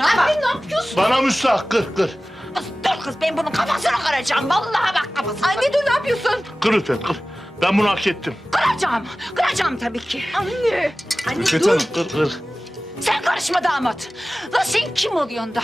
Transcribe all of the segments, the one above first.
Anne ne yapıyorsun? Bana müstahak kır kır. Kız, dur kız ben bunun kafasını kıracağım. Vallahi bak kafasını. Anne dur ne yapıyorsun? Kır lütfen kır. Ben bunu hak ettim. Kıracağım. Kıracağım tabii ki. Anne. Anne Rüfet dur. Hanım kır kır. Sen karışma damat. La sen kim oluyorsun da?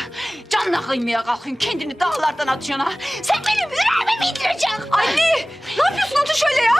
Canla kıymaya kalkıyorsun. Kendini dağlardan atıyorsun ha. Sen benim yüreğime mi indireceksin? Anne. Ne yapıyorsun? Otur şöyle ya.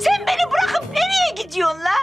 Sen beni bırakıp nereye gidiyorsun la?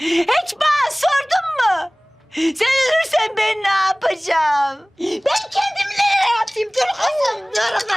Hiç bana sordun mu? Sen ölürsen ben ne yapacağım? Ben kendimi nereye atayım? Dur kızım, dur.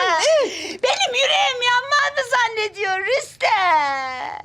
Benim yüreğim yanmaz mı zannediyor Rüstem?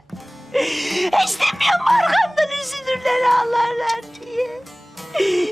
Hiç demiyorum arkamdan üzülürler ağlarlar diye.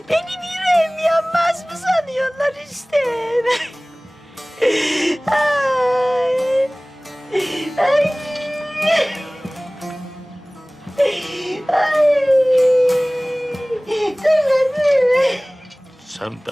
Benim yüreğim yanmaz mı sanıyorlar Rüstem?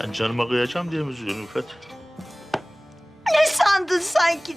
Ben canıma kıyacağım diye mi üzülüyorsun Rüfet? Ne sandın sanki?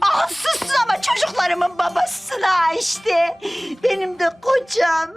Ağızsızsın ama çocuklarımın babasısın ha işte. Benim de kocam.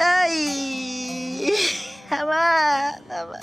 Ay. Aman aman.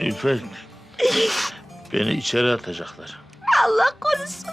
Rüfet. Beni içeri atacaklar. Allah korusun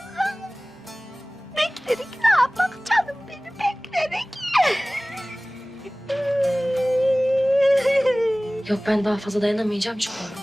Yok ben daha fazla dayanamayacağım çıkıyorum.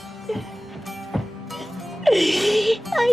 Ay.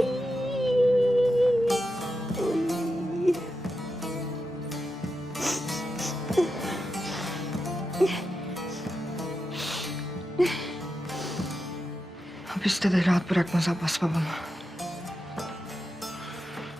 Hapiste de rahat bırakmaz Abbas babamı.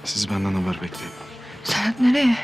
Siz benden haber bekleyin. Serhat nereye?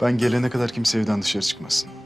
Ben gelene kadar kimse evden dışarı çıkmasın.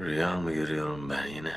Rüya mı görüyorum ben yine?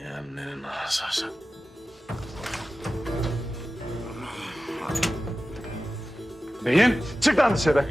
Yerlerin asası. Beyim çık lan dışarı.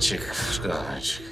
Çık, çık.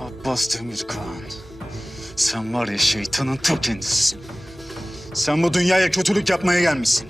Abbas Demirkan. Sen var ya şeytanın ta kendisisin. Sen bu dünyaya kötülük yapmaya gelmişsin.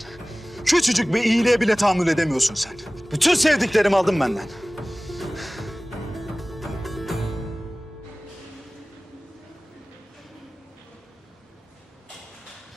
Küçücük bir iyiliğe bile tahammül edemiyorsun sen. Bütün sevdiklerimi aldın benden.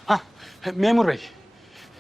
Ha, memur bey.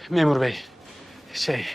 Memur bey. Şey,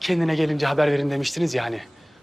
kendine gelince haber verin demiştiniz ya hani.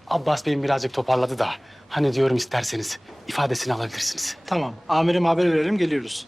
Abbas Bey'im birazcık toparladı da. Hani diyorum isterseniz ifadesini alabilirsiniz. Tamam. Amirim haber verelim geliyoruz.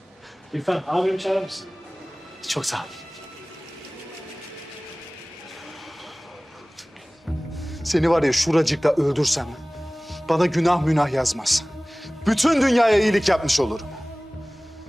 İrfan amirim çağırır mısın? Çok sağ olun. Seni var ya şuracıkta öldürsem bana günah münah yazmaz. Bütün dünyaya iyilik yapmış olurum.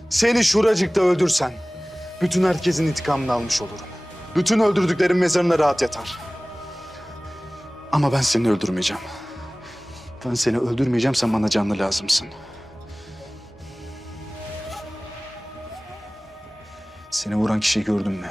Seni şuracıkta öldürsem bütün herkesin intikamını almış olurum. Bütün öldürdüklerim mezarına rahat yatar. Ama ben seni öldürmeyeceğim. Ben seni öldürmeyeceğim, sen bana canlı lazımsın. Seni vuran kişiyi gördün mü?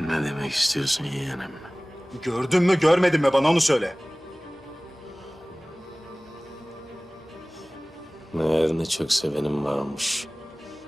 Ne demek istiyorsun yeğenim? Gördün mü, görmedin mi? Bana onu söyle. Meğer ne çok sevenim varmış.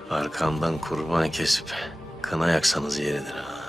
Arkamdan kurban kesip kına yaksanız yeridir ha.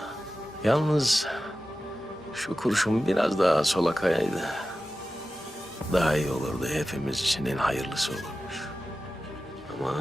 Yalnız şu kurşun biraz daha sola kayaydı. Daha iyi olurdu. Hepimiz için en hayırlısı olurmuş. Ama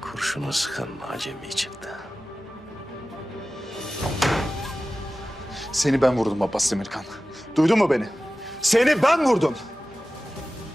kurşunu sıkan acemi çıktı. Seni ben vurdum Abbas Demirkan. Duydun mu beni? Seni ben vurdum.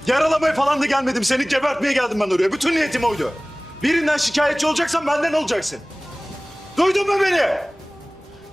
Yaralamaya falan da gelmedim. Seni gebertmeye geldim ben oraya. Bütün niyetim oydu. Birinden şikayetçi olacaksan benden olacaksın. Duydun mu beni?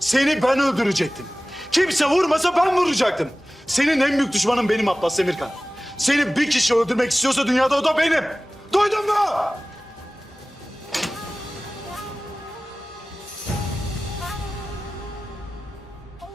Seni ben öldürecektim. Kimse vurmasa ben vuracaktım. Senin en büyük düşmanın benim Abbas Demirkan. Seni bir kişi öldürmek istiyorsa dünyada o da benim. Duydun mu?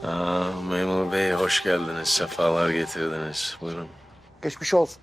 Aa, memur bey hoş geldiniz. Sefalar getirdiniz. Buyurun. Geçmiş olsun.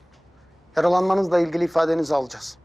Yaralanmanızla ilgili ifadenizi alacağız.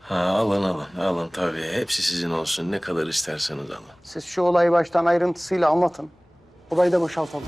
Ha, alın alın alın tabii. Hepsi sizin olsun. Ne kadar isterseniz alın. Siz şu olayı baştan ayrıntısıyla anlatın. Olayı da boşaltalım.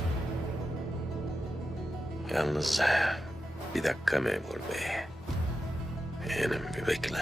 Yalnız bir dakika memur bey. Yeğenim bir bekle.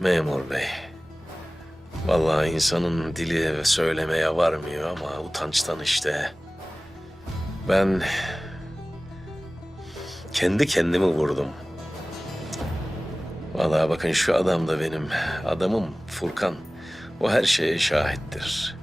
Memur bey. Vallahi insanın dili söylemeye varmıyor ama utançtan işte. Ben kendi kendimi vurdum. Vallahi bakın şu adam da benim adamım Furkan. O her şeye şahittir.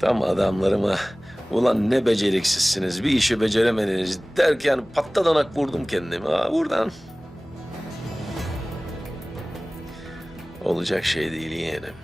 Tam adamlarıma ulan ne beceriksizsiniz bir işi beceremediniz derken patladanak vurdum kendimi. Ha buradan. Olacak şey değil yeğenim.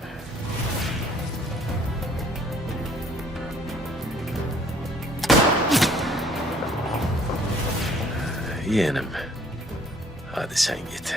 Yeğenim. Hadi sen git.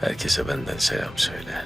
Herkese benden selam söyle.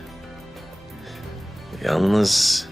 Yalnız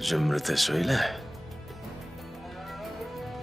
Zümrüt'e söyle.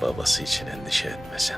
Babası için endişe etmesin.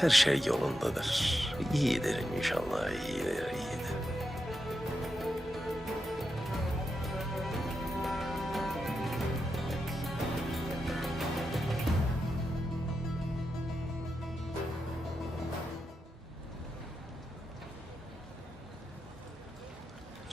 Her şey yolundadır. İyidir inşallah, iyidir.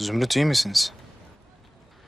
Zümrüt iyi misiniz?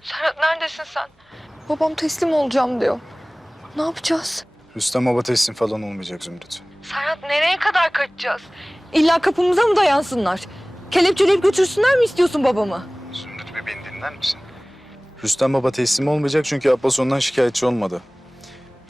Serhat neredesin sen? Babam teslim olacağım diyor. Ne yapacağız? Rüstem baba teslim falan olmayacak Zümrüt. Serhat nereye kadar kaçacağız? İlla kapımıza mı dayansınlar? Kelepçeleyip götürsünler mi istiyorsun babamı? Zümrüt bir beni dinler misin? Rüstem baba teslim olmayacak çünkü Abbas ondan şikayetçi olmadı.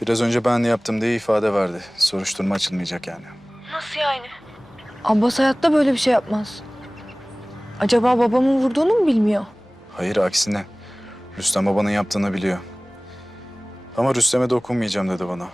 Biraz önce ben yaptım diye ifade verdi. Soruşturma açılmayacak yani. Nasıl yani? Abbas hayatta böyle bir şey yapmaz. Acaba babamın vurduğunu mu bilmiyor? Hayır aksine. Rüstem babanın yaptığını biliyor. Ama Rüstem'e dokunmayacağım dedi bana.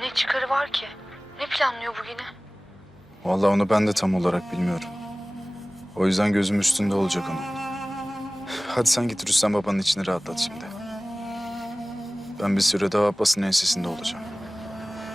Ne çıkarı var ki? Ne planlıyor bu yine? Vallahi onu ben de tam olarak bilmiyorum. O yüzden gözüm üstünde olacak onun. Hadi sen git Rüstem babanın içini rahatlat şimdi. Ben bir süre daha Abbas'ın ensesinde olacağım.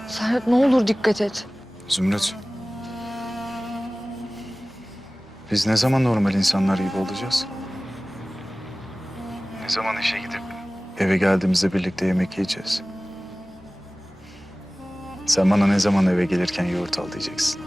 Serhat ne olur dikkat et. Zümrüt. Biz ne zaman normal insanlar gibi olacağız? Ne zaman işe gidip eve geldiğimizde birlikte yemek yiyeceğiz? Sen bana ne zaman eve gelirken yoğurt al diyeceksin.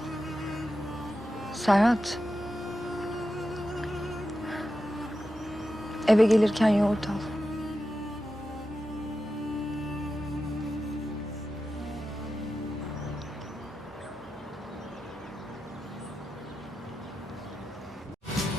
Serhat. Eve gelirken yoğurt al.